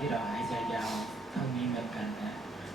ที่เราหายใจยาวเท่านี้เหมือนกันนะ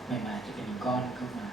ไม่มาจะเป็นก้อนเข้ามา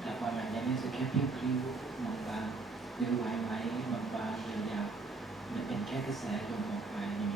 แต่พอหลังจากนี้จะแค่พริ้วๆบางๆหรือไหวๆบางๆยาวๆมันเป็นแค่กระแสลมออกไปนี่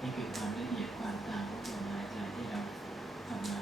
นี่คือความละเอียดความต่างของลมหายใจที่เราเอามา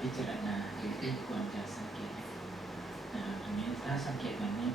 พิจารณาหรือที่ควรจะสังเกตนะครับตรงนี้ถ้าสังเกตแบบนี้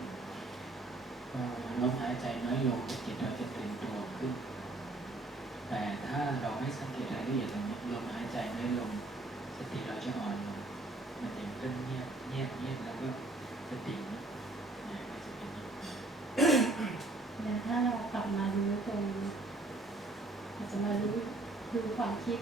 เอ่อลมหายใจน้อยลงจิตเราจะตื่นตัวขึ้น แต่ถ้าเราไม่สังเกตรายละเอียดตรงนี้ลมหายใจไม่ลงสติเราจะอ่อนลงมันจะเริ่มเงียบเงียบเงียบแล้วก็สตินะก็จะเป็นอย่างนี้แล้วถ้าเรากลับมารู้ตรงอาจจะมารู้ดูความคิด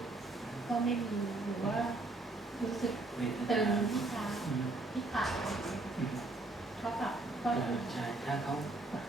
ก็ไม่มีหรือว่ารู้สึกเวทตึนางที่เท้าที่ขาอะไรอย่างเขากลับก็ใช่ถ้าเขา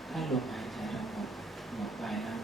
ถ้าลมหายใจเราหมดหมดไปแล้ว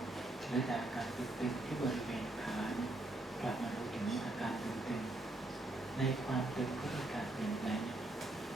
เหลือาการตึงๆที่บริเวณขาเนี่ยกลับมารู้ถึงอาการตึงๆในความตึงก็มีการเปลี่ยนแปลง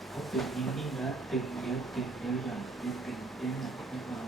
เขาตึงนิ่งๆแล้วตึงเยอะตึงเยอะหย่อนตึงตึงเยอะหน่อยไม่เบา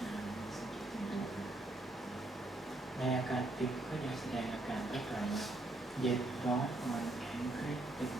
อ่าสังเกตตรงนี้นะในอาการตึงก็ยังแสดงอาการก็กายเย็นร้อนอ่อนแข็งเครียดตึง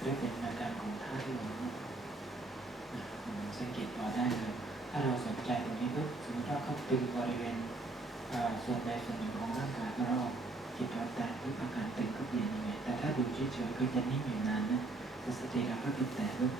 หรือเป็นอาการของธาตุลมนะอืมสังเกตพอได้เลย ถ้าเราสนใจตรงนี้ปุ๊บสมมติว่าเขาตึงบริเวณส่วนใดส่วนหนึ่งของร่างกายก็เราจิตเราแตะปุ๊บอาการตึงก็เปลี่ยนยังไงแต่ถ้าดูเฉยๆก็จะนิ่งอยู่นานนะแต่สติเราก็ติดแต่ปุ๊บ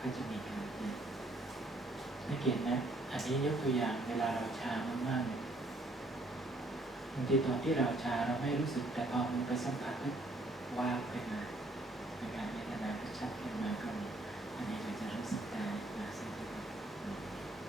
ก็จะมีการเปลี่ยนสังเกตนะอันนี้ยกตัวอย่างเวลาเราชามากๆเนี่ยบางทีตอนที่เราชาเราไม่รู้สึกแต่พอมันไปสัมผัสก็ว่าบขึ้นมาในการเวทนาก็ชัดขึ้นมาก็มีอันนี้เราจะรู้สึกได้นะสิ่งที่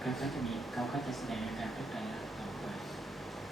เขาก็จะมีเขาก็จะแสดงอาการก็ไปแล้วต่อไป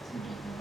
สิ่งที่นี้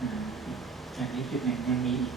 อืมอันนี้จุดหนึ่งยังมีอีก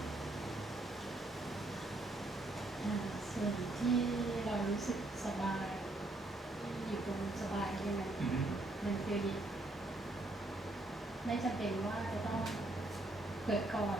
ส่วนที่เรารู้สึกสบายอยู่ตรงสบายเนี่ยมันมมันคือไม่จำเป็นว่าจะต้องเกิดก่อน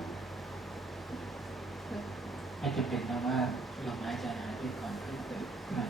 ไม่จำเป็นต้องว่าลมหายใจหายไปก่อนเพื่อเกิดมา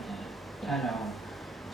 ถ้าเรา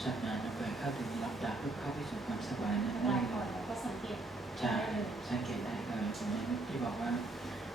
ชำนาญเราเปิดเข้าถึงหลับตาเพื่อเข้าไปสู่ความสบายนั้นสได้บายเลก่อนยแล้วก็สังเกตใช่สังเกตได้เลยตรงนี้ที่บอกว่า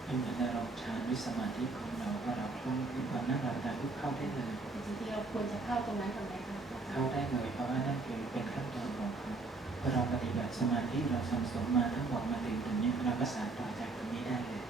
มันเหมือนเราฌานวิสมาธิของเราว่าเราคล่องขึ้นความนั่งหลับตาปุ๊บเข้าได้เลยแต่จริงๆเราควรจะเข้าตรงนั้นก่อนไหมคะเข้าได้เลยเพราะว่านั่นคือเป็นขั้นตอนของเขาเมื่อเราปฏิบัติสมาธิเราสัมสมมาทั้งหมดมาถึงตรงนี้เราก็สานต่อจากตรงนี้ได้เลย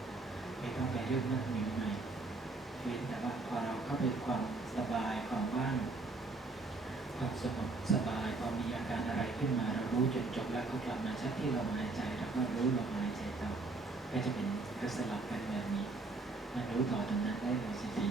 ไม่ต้องไปเรื่องนั่นหนึ่งใหม่เว้นแต่ว่าพอเราเข้าไปความสบายความว่าง ความสงบสบายพอมีอาการอะไรขึ้นมาเรารู้จนจบแล้วก็กลับมาชักที่ลมหายใจแล้วก็รู้ลมหายใจต่อก็จะเป็นก็สลับกันแบบนี้มันรู้ต่อตรงนั้นได้เลยสิที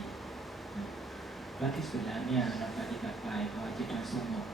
แล้วที่สุดแล้วเนี่ยเราปฏิบัติไปพอจิตเราสงบ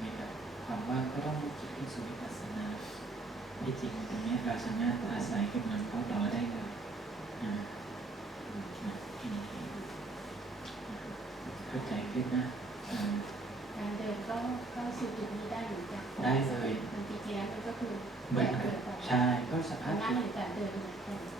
มีแบบความว่างก็ต้องลุกจิตขึ้นสู่วิปัสสนาที่จริงตรงนี้เราสามารถอาศัยกำลังเขาต่อได้เลยเข้าใจขึ้นนะ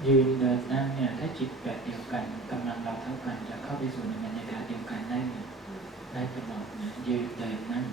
ยืนเดินนั่งเนี่ย ถ้าจิตแบบเดียวกันกำลังเราเท่ากันจะเข้าไปสู่ในบรรยากาศเดียวกันได้เลยอืมได้ตลอดนะยืนเดินนั่ง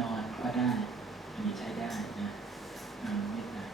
นอนก็ได้อันนี้ใช้ได้นะอ่าไม่ได้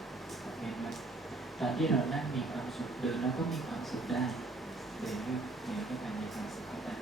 เห็นตอนที่เรานั่งมีความสุขเดินเราก็มีความสุขได้เดินก็เดินก็ไปมีความสุขก็ได้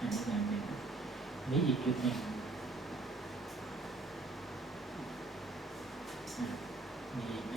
อันนี้อย่างหนึ่งนี่อีกจุดหนึ่งมีไหม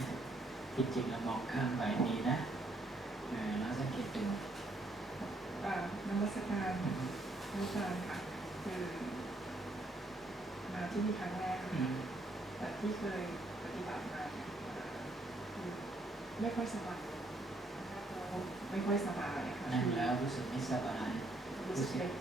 ที่จริงเรามองข้ามไปมีนะเออแล้วสังเกตดูอ่านมัสการพระอาจารย์ค่ะคือมาที่นี่ครั้งแรกอืมแต่ที่เคยปฏิบัติมาเนี่ยเอ่อคือไม่ค่อยสบายไม่ค่อยสบายอะค่ะนั่งแล้วรู้สึกไม่สบายรู้สึกเป็น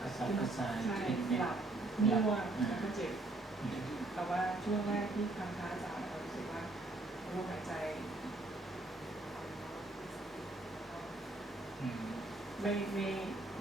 กระสับกระส่ายใช่เป็นเน็หบลับง่วงแล้วก็เจ็บแต่ว่าช่วงแรกที่ทำพระอาจารย์เรารู้สึกว่า ลมหายใจ อืมไม่ไม่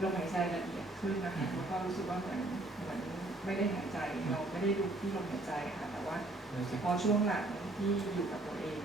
ลมหายใจละเอียดขึ้นนะคะอืมแล้วก็รู้สึกว่าเหมือนเหมือนไม่ได้หายใจ เราไม่ได้ดูที่ลมหายใจค่ะ แต่ว่ารู้สึกพอช่วงหลังที่อยู่กับตัวเอง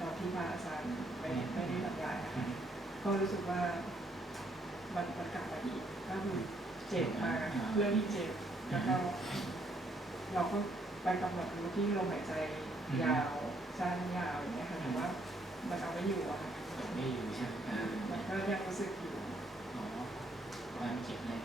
ตอนที่พระอาจารย์ไม่ไม่ได้บรรยายนะคะก็รู้สึกว่ามันมันกลับมาอีกก็คือเจ็บมาเพื่อที่เจ็บแล้วก็เราก็ไปกำหนดรู้ที่ลมหายใจยาว สั้นยาวอย่างเงี้ยค่ะแต่ว่ามันเอาไม่อยู่อะค่ะไม่อยู่ใช่ไหมมันก็ยังรู้สึกอยู่อ๋อความเจ็บเลย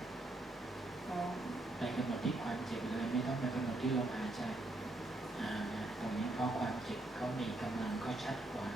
ก็ไปกำหนดที่ความเจ็บเลย ไม่ต้องไปกำหนดที่ลมหายใจอ่าตรงนี้เพราะความเจ็บเขามีกำลังก็ชัดกว่า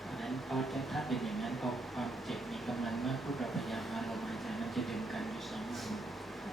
เพราะนั้นพอจะถ้าเป็นอย่างนั้นพอความเจ็บมีกำลังมากพวกเราพยายามมาลมหายใจมันจะดึงกันอยู่สองส่น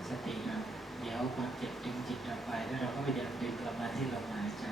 สติเราเดี๋ยวความเจ็บดึงจิตเราไปแล้วเราก็พยายามดึงกลับมาที่ลมหายใจ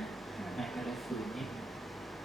แม่ก็เลยฝืนนิดนึง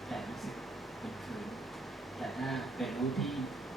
แต่รู้สึกเป็นฝืนแต่ถ้าไปรู้ที่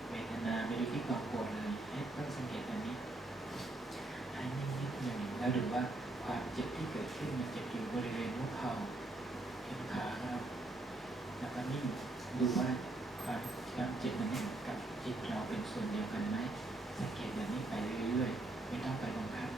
เวทนาไปดูที่ความปวดเลยให้เพิ่งสังเกตแบบนี้ให้นิ่งนิดหนึ่งแล้วดูว่าความเจ็บที่เกิดขึ้นมันเจ็บอยู่บริเวณหัวเข่าเห็นขาครับแล้วก็นิ่งดูว่าความความเจ็บมันเนี่ยกับจิตเราเป็นส่วนเดียวกันไหมสังเกตแบบนี้ไปเรื่อยๆ ไม่ต้องไปบังคับ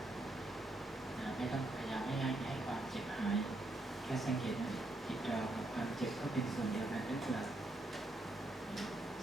นะไม่ต้องพยายามให้ให้ความเจ็บหาย แค่สังเกตว่า จิตเรากับความเจ็บก็เป็นส่วนเดียวกันหรือเปล่า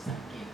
สังเกต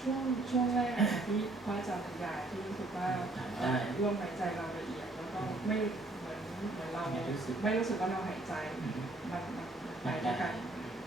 ช่วงช่วงแรกอะที่พระอาจารย์บรรยายที่รู้สึกว่าทำได้ร่วมหายใจเราละเอียดแล้วก็ไม่เหมือนเหมือนเราไม่รู้สึกไม่รู้สึกว่าเราหายใจอืมมันมันไปไม่ด้วยได้กัน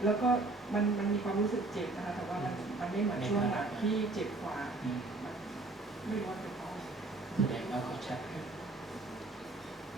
แล้วก็มันมันมีความรู้สึกเจ็บนะคะแต่ว่ามันมันไม่เหมือนช่วงหลังที่เจ็บกว่าอืมมันไม่รู้ว่าเป็นเพราะอะไรแสดงว่าเขาชัดขึ้น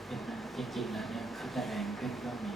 เป็นนะจริงๆแล้วเนี่ยเขาจะแรงขึ้นก็มี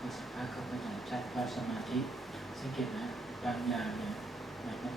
เพราะสภาพเขาก็จะชัดเพราสมาธิสังเกตนะบางอย่างเนี่ยหมือนนะ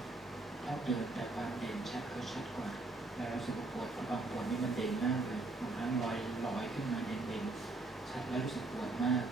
ถ้าเดินแต่ความเด่นชัดเขาชัดกว่าแล้วรู้สึกปวดความปวดนี่มันเด่นมากเลยบางครั้งลอยลอยขึ้นมาเด่นเด่นๆชัดแล้วรู้สึกปวดมาก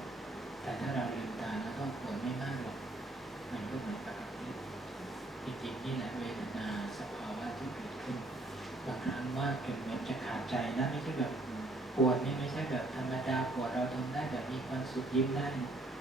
แต่ถ้าเราลืมตาแล้วก็ปวดไม่มากหรอกมันก็เหมือนปกติจริงๆนี่แหละเวทนาสภาวะที่เกิดขึ้นบางครั้งมากจนมันจะขาดใจนะไม่ใช่แบบ ปวดนี่ไม่ใช่แบบธรรมดาปวดเราทนได้แบบมีความสุขยิ้มได้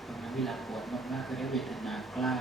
บางครั้งเวลาปวดมากๆก็ได้เวทนากล้า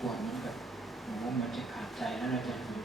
ปวดมันแบบโอ้โหมันจะขาดใจแล้วเราจะรู้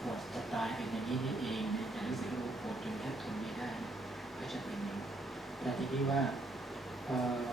ปวดจะตายเป็นอย่างนี้นี่เองเนี่ยจะรู้สึกว่าปวดจนแทบทนไม่ได้ ก็จะเป็นอย่างนี้แต่ทีนี้ว่า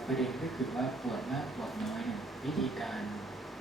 ประเด็นก็คือว่าปวดมากปวดน้อยเนี่ยวิธีการ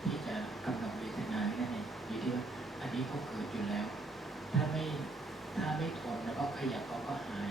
ที่จะกำหนดเวทนาเนี่ยอยู่ที่ว่าอันนี้เขาเกิดอยู่แล้ว ถ้าไม่ถ้าไม่ทนแล้วก็ขยับเขาก็หาย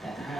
แต่ถ้า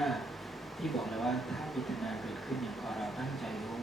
ที่บอกเลยว่าถ้าเวทนาเกิดขึ้นเนี่ยพอเราตั้งใจรู้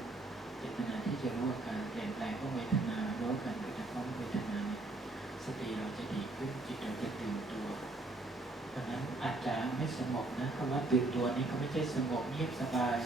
เจตนาที่จะรู้อาการเปลี่ยนแปลงของเวทนารู้การเกิดของเวทนาเนี่ยสติเราจะดีขึ้นจิตเราจะตื่นตัวเพราะฉะนั้นอาจจะไม่สงบนะคำว่าตื่นตัวนี้เขาไม่ใช่สงบเงียบสบาย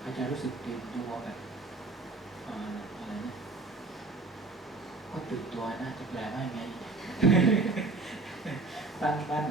เขาจจะรู้สึกตื่นตัวแบบอะไรนะก็ตื่นตัวนะจะแปลว่าไงตั้งมั่น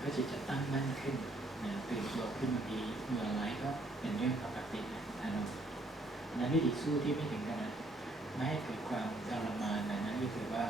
ก็จิตจะตั้งมั่นขึ้น นะตื่นตัวขึ้นบางทีเหงื่อไหลก็เป็นเรื่องปกตินะอารมณ์อันนั้นวิธีสู้ที่ไม่ถึงกันนะไม่ให้เกิดความทรมานนะนั้นก็คือว่า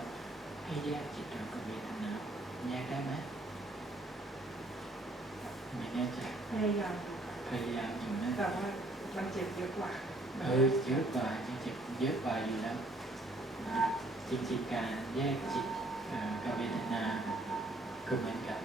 ให้แยกจิตเรากับเวทนาแยกได้ไหมไม่แน่ใจพยายามดูค่ะพยายามอยู่นะแต่ว่ามันเจ็บเยอะกว่าเออเยอะกว่าจริงๆเยอะกว่าอยู่แล้วนะจริงๆการแยกจิตเอ่อกับเวทนาก็เหมือนกับ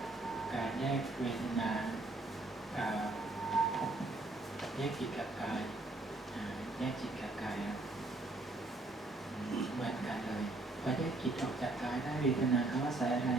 การแยกเวทนา แยกจิตกับกายแยกจิตกับกายอะเหมือนกันเลยพอแยกจิตออกจากกายได้เวทนาเขาอาศัยอะไร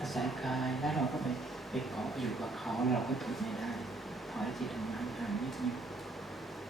อาศัยกายแล้วเราก็ไปไปเกาะอยู่กับเขาเราก็ถูกไม่ได้ถอยจิตออกมาห่างนิดนึง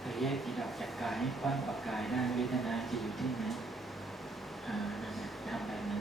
แต่แยกจิตออกจากกายให้กว้างกว่ากายได้เวทนาจะอยู่ที่ไหนอ่านั่นแหละทำแบบนั้น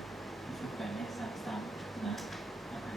ฝึกแบบนี้ซ้ำๆนะ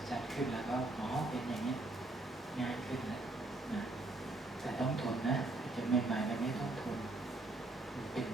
ชัดขึ้นแล้วก็อ๋อเป็นอย่างนี้ ง่ายขึ้นแล้วนะแต่ต้องทนนะจะไม่หมายมันไม่ต้องทนเป็น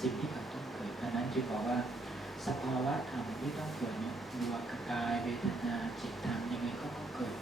สิ่งที่มันต้องเกิดดังนั้นจึงบอกว่า สภาวะธรรมที่ต้องเกิดเนี่ยมีว่ากายเวทนาจิตธรรมยังไงก็ต้องเกิด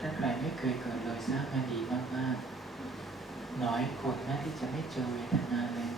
ถ้าใครไม่เคยเกิดเลยสร้างมาดีมากๆ น้อยคนนะที่จะไม่เจอเวทนาเลย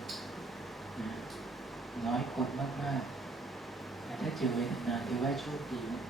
นะน้อยคนมากๆแต่ถ้าเจอเวทนาถือว่าโชคดีนะ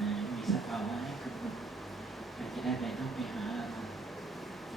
นะมีสภาวะให้กำหนดแต่จะได้ไม่ต้องไปหาอะไร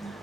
นะ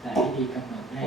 แต่วิธีกำหนดให้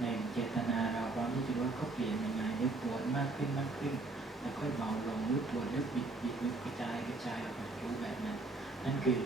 ในเจตนาเราพร้อมที่จะว่าเขาเปลี่ยนยังไงหรือปวดมากขึ้นมากขึ้น แล้วค่อยเบาลงหรือปวดหรือบิดบิดหรือกระจายกระจายออกไปรู้แบบนั้น นั่นคือ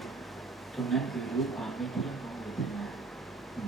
ตรงนั้นคือรู้ความไม่เที่ยงของเวทนา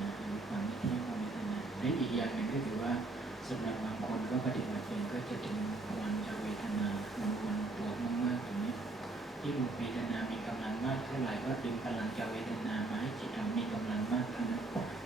นะรู้ความไม่เที่ยงของเวทนาและอีกอย่างหนึ่งก็คือว่าสำหรับบางคนก็ปฏิบัติเป็นก็จะดึงพลังจากเวทนาบางคนปวดมากๆตรงนี้ ยิ่เวทนามีกำลังมากเท่าไหร่ก็ดึงพลังจากเวทนามาให้จิตเรามีกำลังมากเท่านั้น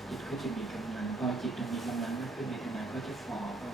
จิตก็จะมีกำลังพอจิตเรามีกำลังมากขึ้นเวทนาก็จะฟอก็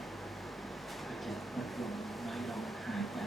ก็จะลดลงน้อยลงหายไป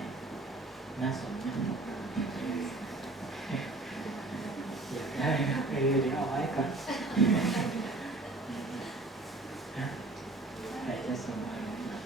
นน่าสนนะอยากได้เออเดี๋ยวเอาไว้ก่อนฮะใครจะส่งอะไรมา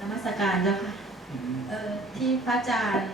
นมัสการเจ้าค่ะ อืม เออที่ พระอาจารย์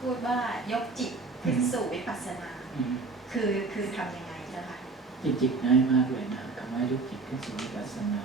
พูดว่ายกจิตขึ้นสู่วิปัสสนา อืมคือคือทำยังไงเจ้าค่ะจริงๆง่ายมากเลยนะคำว่ายกจิตขึ้นสู่วิปัสสนา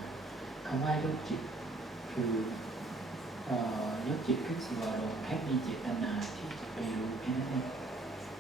คำว่ายกจิต คือเอ่อยกจิตขึ้นสู่อารมณ์แค่มีเจตนาที่จะไปรู้แค่นั้นเอง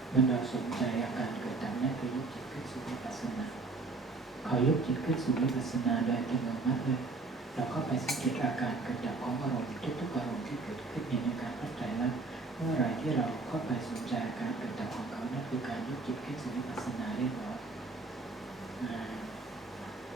เมื่อเราสนใจอาการเกิดดับนั่นคือยกจิตขึ้นสู่วิปัสสนาขอยกจิตขึ้นสู่วิปัสสนาโดยอัตโนมัติเลย เราเข้าไปสังเกตอาการเกิดดับของอารมณ์ทุกๆอารมณ์ที่เกิดขึ้นในการเข้าใจแล้วเมื่อไหรที่เราเข้าไปสนใจอาการเกิดดับของเขานั่นคือการยกจิตขึ้นสู่วิปัสสนาเรียบร้อยอ่า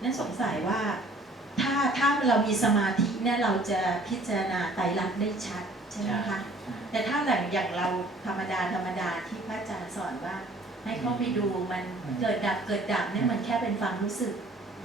นั่นสงสัยว่าถ้าถ้าเรามีสมาธิเนี่ยเราจะพิจารณาไตรลักษณ์ได้ชัดใช่ไหมคะใช่แต่ถ้าหลังอย่างเราธรรมดาธรรมดาที่พระอาจารย์สอนว่า ให้เข้าไปดูมันเกิดดับเกิดดับเนี่ยมันแค่เป็นความรู้สึก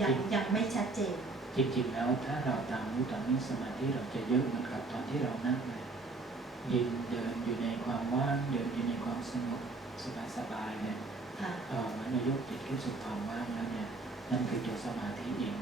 ยังยังไม่ชัดเจน จริงๆแล้วถ้าเราตามรู้ตามนี้สมาธิเราจะเยอะเหมือนกับตอนที่เรานั่งเลยยืนเดินอยู่ในความว่างเดินอยู่ในความสงบสบายๆเนี่ยค่ะเออมันเรายกจิตขึ้นสู่ความว่างแล้วเนี่ยนั่นคือตัวสมาธิเอง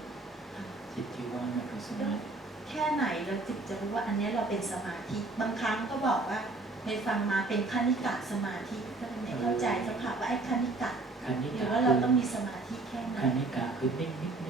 จิตที่ว่างนั่นคือสมาธิแค่ไหนเราจึงจะรู้ว่าอันเนี้ยเราเป็นสมาธิบางครั้งก็บอกว่าไปฟังมาเป็นคณิกะสมาธิก็ไม่เข้าใจเจ้าค่ะว่าไอ้คณิกะคันนิหรืกะอว่าเราต้องมีสมาธิแค่ไหนคันนิกะคือนิ่งนิดนึ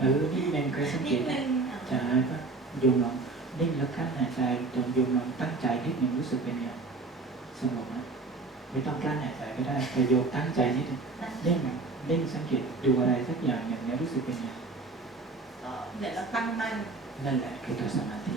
เออนิดนึงเคยสังเกนิดตไหมนึงอะใช่ปะโยมลองนิ่งแล้วกั้นหายใจจนโยมลองตั้งใจนิดนึงรู้สึกเป็นไงสงบไหมไม่ต้องกลั้นหายใจก็ได้แต่โยมตั้งใจนิดนึงนั่นเด้งเด้งสังเกตดูอะไรสักอย่างอย่างนี้ยรู้สึกเป็นไงก็เหมือนเราตั้งมั่นนั่นแหละคือตัวสมาธิ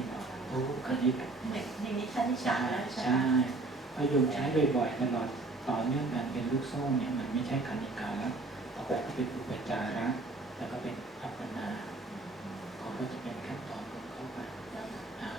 โอ้คันนี้เหมือนในนี้คณิกะใช่แล้วใช่ไหมใช่พอโยมใช้บ่อยๆตลอดต่อเนื่องกันเป็นลูกโซ่เนี่ยมันไม่ใช่คันนิกาแล้วต่อไปก็เป็นอุปจาระ แล้วก็เป็นอัปปนาเขาก็จะเป็นขั้นตอนของเขาไปอ่า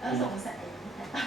เออสงสัยต่อ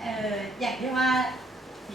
เอออย่างที่ว่า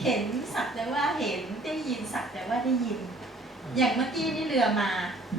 เห็นสักแต่ว่าเห็นได้ยินสักแต่ว่าได้ยิน อย่างเมื่อกี้นี่เรือมา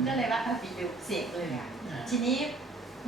ก็เลยว่าเอาไปดูเสียงเรืออ่าทีนี้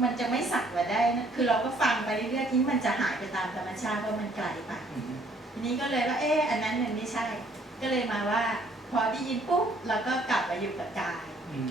มันจะไม่สักว่าได้นะคือเราก็ฟังไปเรื่อยๆที่มันจะหายไปตามธรรมชาติว่ามันไกลไปอืมทีนี้ก็เลยว่า เอ๊ะอันนั้นมันไม่ใช่ ก็เลยมาว่า พอได้ยินปุ๊บเราก็กลับมาอยู่กับกาย อืม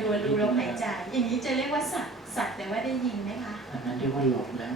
ดูดูลมหายใจ อย่างนี้จะเรียกว่าสักสักแต่ว่าได้ยินไหมคะ อันนั้นเรียกว่าหลบแล้ว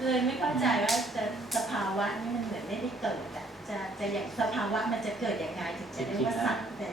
เลยไม่เข้าใจว่าจะสภาวะนี่มันเหมือนไม่ได้เกิดอะจะจะอย่างสภาวะมันจะเกิดอย่างไงถึงจะเรียกว่าสักแต่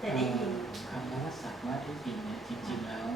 แต่ได้ยิน คำว่าสักว่าได้ยินเนี่ยจริง ๆ แล้ว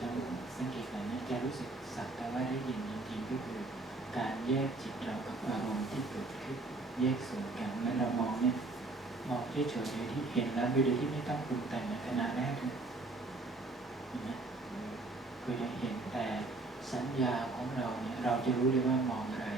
เราสังเกตหน่อยนะจะรู้สึกสักแต่ว่าได้ยินจริงๆก็คือ การแยกจิตเรากับอารมณ์ที่เกิดขึ้นแยกส่วนกันเมื่อเรามองเนี่ย มองเฉยๆโดยที่เห็นแล้วโดยที่ไม่ต้องปรุงแต่งในขณะแรกเลยเห็นไหมคือจะเห็นแต่สัญญาของเราเนี่ยเราจะรู้เลยว่ามองอะไร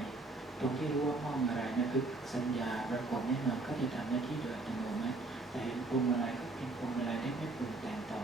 ตรงที่รู้ว่ามองอะไรเนี่ยคือสัญญาปรากฏแน่นอนก็จะทำหน้าที่โดยอัตโนมัติแต่เห็นปรุงอะไรก็เป็นปรุงอะไรได้ไม่ปรุงแต่งต่อ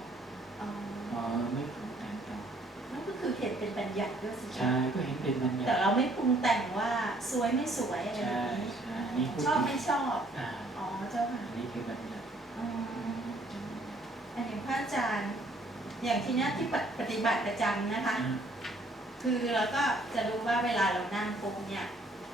อ๋ออ๋อไม่ปรุงแต่งต่อนั่นก็คือเห็นเป็นบัญญัติด้วยสิคะใช่ก็เห็นเป็นมันแต่เราไม่ปรุงแต่งว่าสวยไม่สวยอะไรแบใช่บนี้ใช่นี่พูดชอบถึงไม่ชอบอ่าอ๋อ เจ้าค่ะอันนี้คือบัญญัติอ๋ออันอย่างพระอาจารย์ อย่างที่เนี้ยที่ปฏิบัติประจำนะคะอ่าคือเราก็จะรู้ว่าเวลาเรานั่งปุ๊บเนี่ย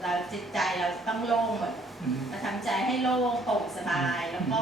เราจิตใจเราต้องโล่งหมดอืมเราทำใจให้โล่งโปร่งสบาย แล้วก็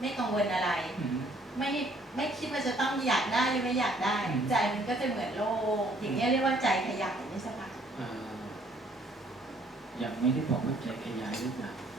ไม่กังวลอะไร อืม ไม่ไม่คิดว่าจะต้องอยากได้หรือไม่อยากได้ อืม ใจมันก็จะเหมือนโล่งอย่างนี้ยเรียกว่าใจขยายไม่ใช่ปะเอ่อยังไม่ได้บอกว่าใจขยายหรือเปล่าอ่า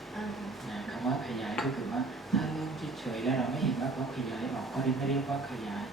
นะคำว่าขยายก็คือว่าถ้าโล่งเฉยๆแล้วเราไม่เห็นว่าเขาขยายออกก็ไม่เรียกว่าขยาย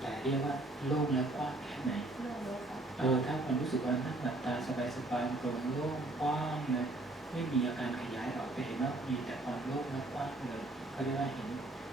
แต่เรียกว่าโล่งแล้วกว้างแค่ไหนโล่งโล่งอะเออถ้ามันรู้สึกว่านั่งหลับตาสบายๆโปร่งโล่งกว้างเลยไม่มีอาการขยายออกไปเห็นว่ามีแต่ความโล่งและกว้างเลยก็เรียกว่าเห็น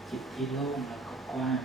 จิตที่โล่งแล้วก็กว้าง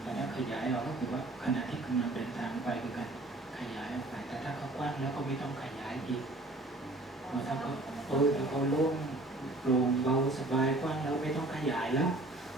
แต่ถ้าขยายออกก็คือว่าขณะที่กำลังเดินทางไปคือการขยายออกไปแต่ถ้าเขากว้างแล้วก็ไม่ต้องขยายอีกเพราะถ้าเขาเออถ้าเขาโล่ง โปร่งเบาสบายกว้างแล้วไม่ต้องขยายแล้ว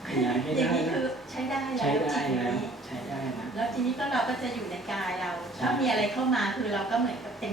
ขยายไม่อย่างได้นี้แล้คืวอใช้ได้แล้ใช้วได้จิตแล้วนี้ใช้ได้แล้วแล้วทีนี้ก็เราก็จะอยู่ในกายเราใช่ ถ้ามีอะไรเข้ามาคือเราก็เหมือนกับเป็น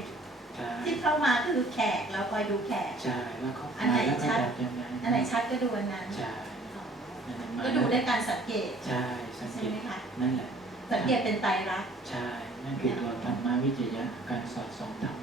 ใช่ที่เข้ามาคือแขกเราคอยดูแขก ใช่แล้วเขาอันไหนแล้วก็ชัดจับยังไงอันไหนชัดก็ดูอันนั้นใช่อ๋อนั่นแหละก็ดูด้วยการสังเกตใช่สังเกใช่ตไหมคะนั่นแหละ สังเกตเป็นไตรลักษณ์ ใช่ นั่นคือตัวธรรมวิจยะ การสอดส่องธรรมใช่ไหม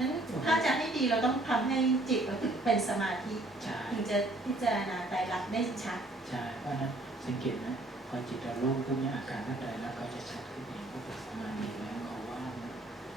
นั้นถ้าจะให้ดีเราต้องทำให้จิตเราถึงเป็นสมาธิใช่ถึงจะพิจารณาไตรลักษณ์ได้ชัดใช่เพราะฉะนั้นสังเกตนะพอจิตเราโล่งพวกนี้อาการทัดใจแล้วก็จะชัดขึ้นเองก็เป็นสมาธิแล้วเขาว่านะ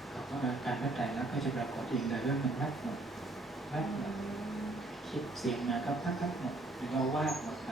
เขาก็อาการทัดใจแล้วก็จะปรากฏเองเลยว่ามันวัดหมดวัดหมดคิดเสียงมาก็พักพักหมดหรือว่าว่าดหมดไป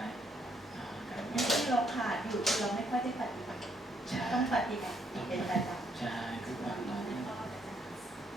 อ่าการๆไม่ที่เราขาดอยู่คือเราไม่ค่อยได้ปฏิบัติใช่ต้องปฏิบัติเป็นประจำใช่คือความต่อเนื่อง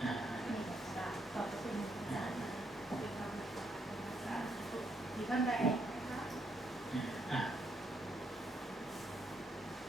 อ่า ขอบพระคุณอาจารย์มาก มีท่านใดอะ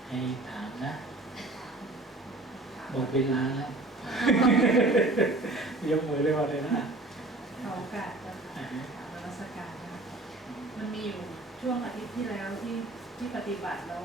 ให้ถามนะหมดเวลาแล้วยกมือเรียกว่าเลยนะขอโอกาสจะอ่าฮะถามนมัสการนะคะมันมีอยู่ช่วงอาทิตย์ที่แล้วที่ที่ปฏิบัติแล้ว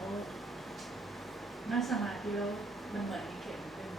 นั่งสมาธิแล้วมันเหมือนมีเข็มเป็น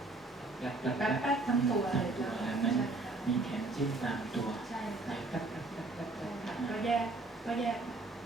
แป๊บแป๊บแป๊บแป๊บทั้งตัวเลยทั้งตัวใช่แล้วมันค่ะ มีแขนจิ้มตามตัวใช่ไหนค่ะแป๊บแป๊บแป๊บแป๊บแป๊บก็แยกก็แยก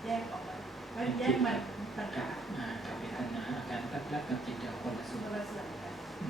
แยกออกมาก็แยกมันต่างกับหากอ่ากับเวทนาอาการแป๊บแป๊บกับจิตเดียวคนละส่วนคนละส่วนกันอื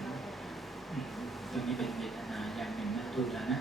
มตัวนี้เป็นเวทนาอย่างหนึ่งนะถูกแล้วนะ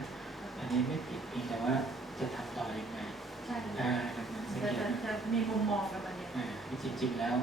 อันนี้ไม่ผิดเพียงแต่ว่าจะทำต่อยังไงใช่อ่าดังนั้นสังจะเกตจะนะจะมีมุมมองกับมันยังไงอ่าจริงๆแล้ว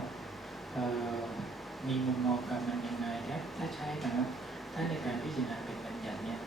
เอ่อมีมุมมองกับมันยังไงถ้าถ้าใช้นะครับถ้าในการพิจารณาเป็นบัญญัติเนี่ย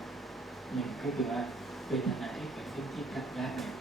หนึ่งก็คือว่าเวทนาที่เกิดขึ้นที่กลับแรกเนี่ย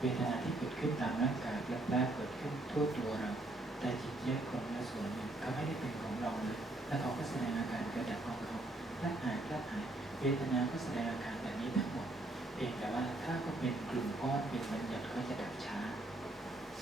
เวทนาที่เกิดขึ้นตามร่างกายกลับแรกเกิดขึ้นทั่วตัวเรา แต่จิตแยกคนละส่วนหนึ่งเขาไม่ได้เป็นของเราเลยแล้วเขาก็แสดงอาการกระดับของเขาลัดหายลัดหายเวทนาก็แสดงอาการแบบนี้ทั้งหมดเพียงแต่ว่าถ้าก็เป็นกลุ่มก้อนเป็นบัญญัติก็จะดับช้า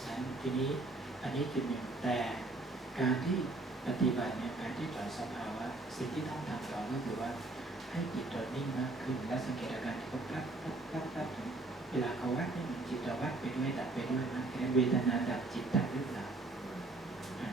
นั้นทีนี้อันนี้จุดหนึ่งแต่การที่ปฏิบัติเนี่ยการที่ปล่อยสภาวะสิ่งที่ต้องทำต่อก็คือว่า ให้จิตเรานิ่งมากขึ้น และสังเกตอาการที่เขาปั๊บปั๊บปั๊บปั๊บเวลาเขาวัดนี่มันจิตเราวัดไปด้วยดับไปด้วยนะแค่เวทนาดับจิตดับหรือเปล่า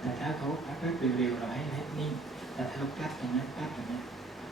แต่ถ้าเขาปั๊บปั๊บเร็วๆเราให้ให้นิ่ง แต่ถ้าเขาปั๊บตรงนั้นปั๊บตรงนี้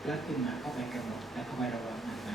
ปั๊บขึ้นมาเข้าไปกำหนดแล้วเข้าไประวังมันไป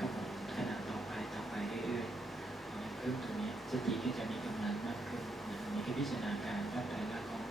กำหนดขณะต่อไปต่อไปเรื่อยๆอยเพิ่มตรงนี้สติก็จะมีกำลังมากขึ้นนะอันนี้คือพิจารณาการวัดใจละของ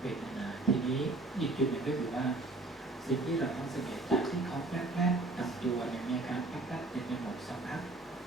เวทนา ทีนี้อีกจุดหนึ่งก็คือว่า สิ่งที่เราต้องสังเกตจากที่เขาแป๊บๆตับตัวเนี่ยมีอาการแป๊บๆเต็มไปหมดสักพัก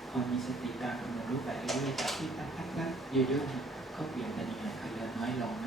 พอมีสติตามกำหนดรู้ไปเรื่อยๆจากที่แป๊บๆเยอะๆเนี่ยเขาเปลี่ยนเป็นยังไงคือเหลือน้อยลงไหม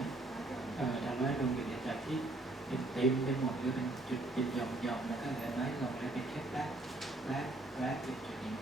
เออถ้าน้อยลงอยู่เนี่ยจากที่เป็นเต็มไปหมดหรือเป็นจุดเป็นหย่อมๆแล้วก็เหลือน้อยลงแล้วเป็นแค่แป๊บแป๊บแป๊บเป็นจุดนี้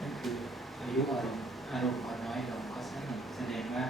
นั่นคืออายุอารมณ์อารมณ์ก็น้อยลงก็สั้นลงแสดงว่า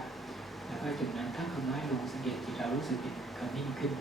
แล้วก็จุดนั้นถ้าเขาน้อยลงสังเกตจิตเรารู้สึกผิดเขานิ่งขึ้น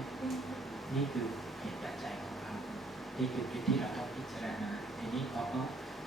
นี่คือ ตุปัจจัยของเขานี่คือจุดที่เราต้องพิจารณาทีนี้เขา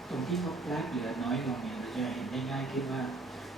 ตรงที่เขาแป๊บเหลือน้อยลงเนี่ยเราจะเห็นได้ง่ายขึ้นว่า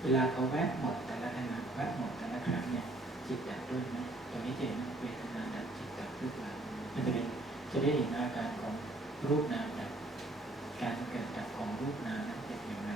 เวลาเขาแวบหมดแต่ละขณะแวบหมดแต่ละครั้งเนี่ยจิตดับด้วยไหมตรงนี้จะเห็นเวทนาดับจิตดับหรือเปล่ามันจะเป็นจะได้เห็นอาการของรูปนามดับการเกิดดับของรูปนามนั้นเป็นอย่างไร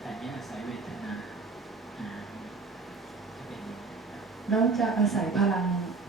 แต่นี้อาศัยเวทนาจะเป็นอย่างนี้ครับแล้วจะอาศัยพลัง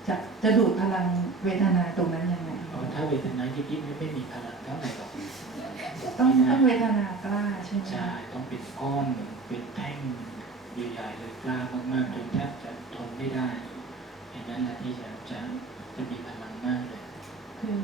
จะจะดูดพลัง เวทนาตรงนั้นยังไงเพราะถ้าเวทนายิบยิบไม่ไม่มีพลังเท่าไหร่หรอกต้องไม่ต้น่าองเวทนากล้าใช่ไหมใช่ต้องเป็นก้อนเป็นแท่งใหญ่ๆเลยกล้ามากๆจนแทบจะทนไม่ได้เห็นนั้นแหละที่จะจะจะมีพลังมากเลย คือ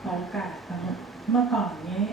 ขอโอกาสครับเมื่อก่อนนี้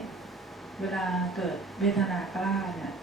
เวลาเกิดเวทนากล้าเนี่ย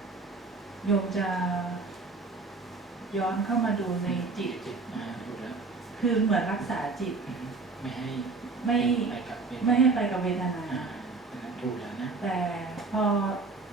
โยมจะย้อนเข้ามาดูในจิตจิตมาดูแล้วคือเหมือนรักษาจิต ไม่ให้ไม่ไปกับเวทไม่ให้ไปกับเวทนาอ่าอันนั้นถูกแล้วนะแต่พอ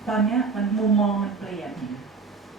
ตอนเนี้ยมันมุมมองมันเปลี่ยนอืม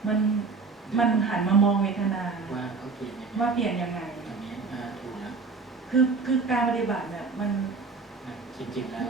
มันมันหันมามองเวทนา ว่าเขาเปลี่ยนยังไงว่าเปลี่ยนยังไงตรงนี้อ่าถูกแล้วคือคือการปฏิบัติเนี่ยมันนะจริงๆแล้ว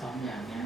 สองอย่างเนี้ย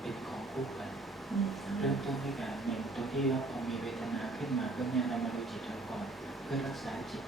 เป็นของคู่กันอืมเริ่มต้นด้วยการหนึ่งตัวที่ว่าพอมีเวทนาขึ้นมาก็เนี่ยเรามาดูจิตเราก่อน เพื่อรักษาจิต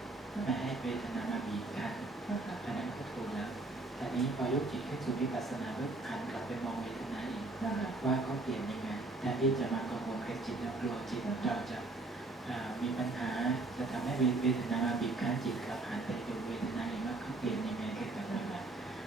ไม่ให้เวทนามาบีบคั้นนะคะอันนั้นก็ถูกแล้วแต่นี้พอยกจิตขึ้นสู่วิปัสสนาเพื่อหันกลับไปมองเวทนาอีกนะคะว่าเขาเปลี่ยนยังไงแทนที่จะมากังวลกับจิตแล้วกลัวจิตเราจะอ่ามีปัญหาจะทำให้เวทนามาบีบคั้นจิตกลับหันไปดูเวทนาเองว่าเขาเปลี่ยนยังไงเกิดจากยังไง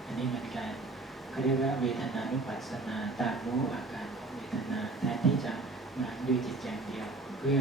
อันนี้เหมือนกันเขาเรียกว่าเวทนานุปัสสนาตามรู้อาการของเวทนาแทนที่จะมาดูจิตอย่างเดียวเพื่อ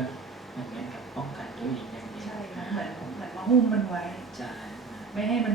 มันเหมือนกับป้องกันตัวเองอย่างเดียวใช่ค่ะเหมือนเหมือนมาหุ้มมันไว้ ใช่มไม่ให้มัน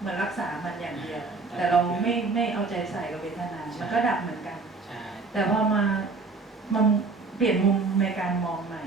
เหมือนรักษามันอย่างเดียว แต่เราไม่ไม่เอาใจใส่กับเวทนา มันก็ดับเหมือนกันใช่แต่พอมามันเปลี่ยนมุมในการมองใหม่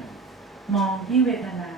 มองที่เวทนา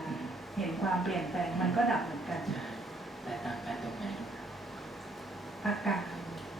เห็นความเปลี่ยนแปลงมันก็ดับเหมือนกัน ใช่แต่ต่างกันตรงไหน อาการ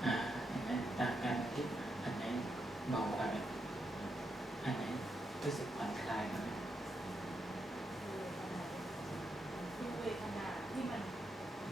อ่าเห็นไหมต่างกันที่อันไหนเบากว่ากันอันไหนรู้สึกผ่อนคลายกว่ากัน ที่เวทนาที่มัน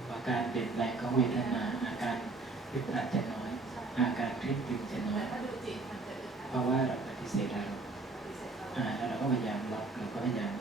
อาการเปลี่ยน แลงของเวทนาอาการอึดอัดจะน้อย อาการเครียดตึงจะน้อย เพราะว่าเราปฏิเสธอารมณ์ปฏิเราแล้วเราก็พยายามล็อกเราก็พยายาม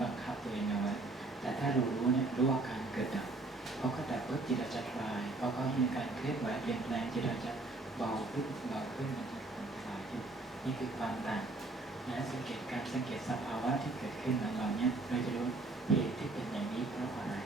บังคับตัวเองเอาไว้แต่ถ้าเรารู้เนี่ยรู้ว่าการเกิดดับเพอก็ดับปุ๊บจิตเราจะคลายเพอเขามีการเคลื่อนไหวเปลี่ยนแปลงจิตเราจะเบาขึ้นเบาขึ้นมันจะผ่อนคลายขึ้นนี่คือความต่างนะสังเกตการสังเกตสภาวะที่เกิดขึ้นของเราเนี่ยเราจะรู้เหตุที่เป็นอย่างนี้เพราะอะไร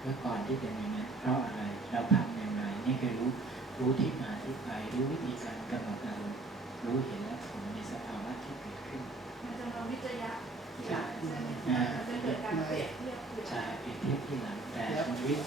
เมื่อก่อนที่เป็นอย่างนั้ เพราะอะไร เราทำอย่างไร นี่คือรู้รู้ที่มาที่ไปรู้วิธีการกำหนดอารมณ์รู้เห็นและผลในสภาวะที่เกิดขึ้นมันจะมาวิจยะทีหลังใช่ไหมมันจะเกิดการเปรียบเทียบทีหลัใช่งเปรียบเทียบที่หลังแต่ชีวิต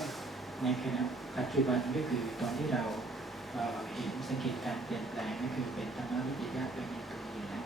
ในขณะปัจจุบันก็คือตอนที่เราเอ่อเห็นสังเกตการเปลี่ยนแปลงก็คือเป็นธรรมวิทยาเป็นในตัวอยู่แล้ว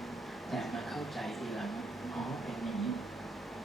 แต่มาเข้าใจทีหลังอ๋อเป็นอย่างนี้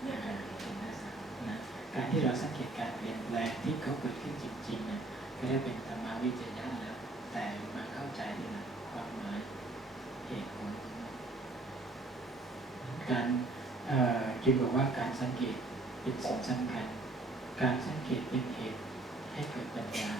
นะฮะเห็นนะนะ การที่เราสังเกตการเปลี่ยนแปลงที่เขาเกิดขึ้นจริงๆเนะก็ได้เป็นธรรมวิจยาแล้วแต่มาเข้าใจทีหลังความหมายเหตุผลการจึงบอกว่าการสังเกตเป็นสิ่งสำคัญ การสังเกตเป็นเหตุให้เกิดปัญญา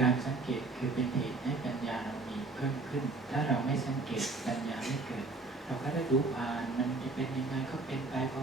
การสังเกตคือเป็นเหตุให้ปัญญาเรามีเพิ่มขึ้น ถ้าเราไม่สังเกตปัญญาไม่เกิด เราก็ได้รู้ผ่านมันจะเป็นยังไงก็เป็นไปพอ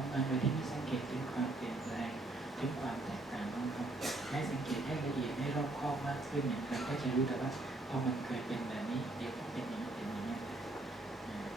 รู้แต่ว่าพอมันเคยเป็นแบบนี้ เดี๋ยวก็เป็นอย่างนี้เป็นอย่างนี้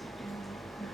จะเป็นอย่างนี้นะ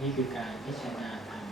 นี่คือการพิจารณาธรรม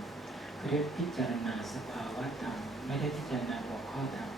เรียกพิจารณาสภาวะธรรมไม่ได้พิจารณาหัวข้อธรรม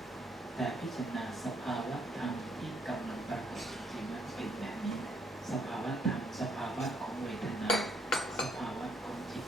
แต่พิจารณาสภาวะธรรมที่กำลังปรากฏจริงๆว่าเป็นแบบนี้ สภาวะธรรมสภาวะของเวทนา สภาวะของจิต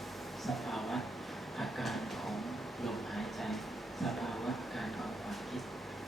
สภาวะอาการของลมหายใจ สภาวะอาการของความคิด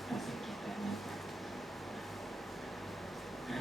เราสังเกตแบบนั้นนะนะ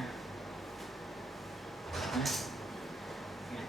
งั้น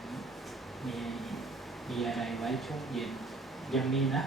มี มีอะไรไว้ช่วงเย็น ยังมีนะ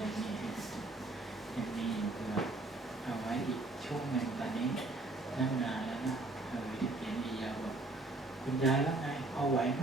ยังมียังมีอยู่เอเอาไว้อีกช่วงหนึ่งตอนนี้นั่งงานแล้วนะเออที่เปลี่ยนอียาบอกคุณยายแล้วไงเอาไหวไหม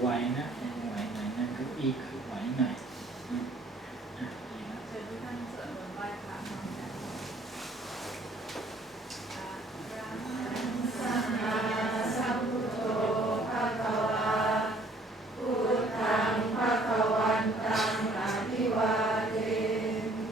ไหวนะไหวหน่อยนั่นก็อีกคือไหวหน่อยอืมอะดีแล้ว เชิญทุกท่านสวดมนต์ไหว้พระพร้อมกันอะระหังสัมมาสัมพุทโธภะคะวาพุทธังภะคะวันตังอภิวาเทมิ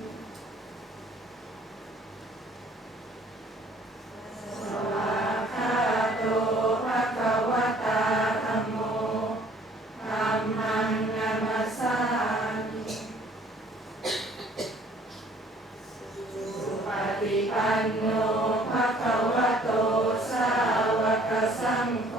สวากขาโตภะคะวะตาธัมโมธัมมังนามัสสามิ สุปฏิปันโนภะคะวะโต สาวกสังโฆ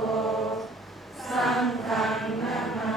สังฆังนามา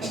มิ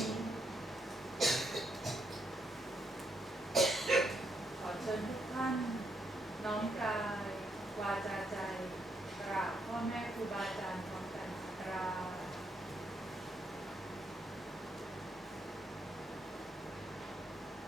ขอเชิญทุกท่าน น้อมกาย วาจาใจ กราบพ่อแม่ครูบาอาจารย์พร้อมกันกราบ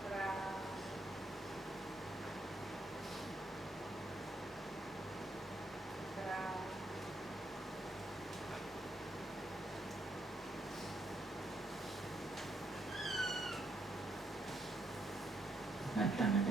กราบ กราบ นั